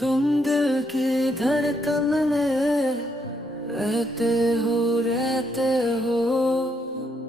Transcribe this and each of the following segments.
तुम दिल की धड़कन में रहते हो रहते हो।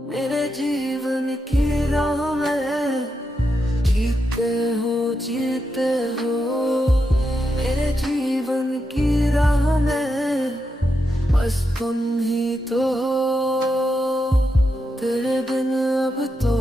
मेरे जीवन की राह में जीते हो जीते हो। मेरे जीवन की राह में बस तुम ही तो तेरे बिन अब तो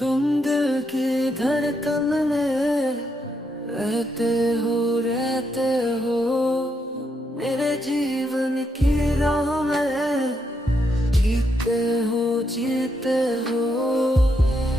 तुम दिल की धड़कन में रहते हो रहते हो। मेरे जीवन की राह में जीते हो जीते हो।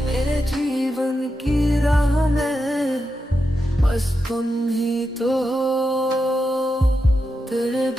मेरे जीवन की राह में बस तुम ही तो तेरे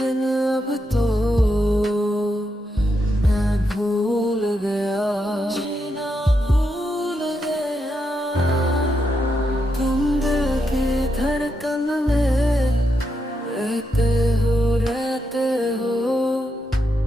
रहते हो रहते हो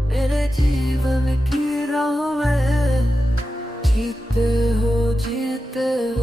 मेरे जीवन की राह में जीते हो जीते हो